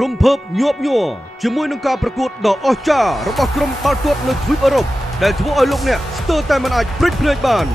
រំភើបញាប់ញ័រជាមួយនឹងការប្រកួតដ៏អស្ចារ្យរបស់ក្រុមបាល់ទាត់នៅទ្វីបអឺរ៉ុបដែលធ្វើឲ្យលោកអ្នកស្ទើរតែមិនអាចព្រិចភ្នែកបាន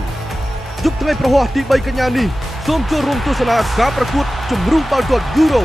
យប់ថ្ងៃប្រហ័សទី3កញ្ញានេះសូមចូលរួមទស្សនាការប្រកួតជម្រុះបាល់ទាត់ Euro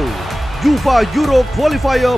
UEFA Euro Qualifier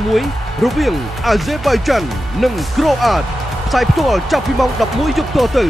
2016រវាងអាហ្សេបៃចាន់និងក្រូអាតផ្សាយផ្ទាល់ចាប់ពីម៉ោង11យប់តទៅ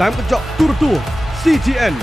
តាមកញ្ចក់ទូរទស្សន៍ CTN,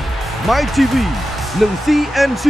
MyTV និង CNC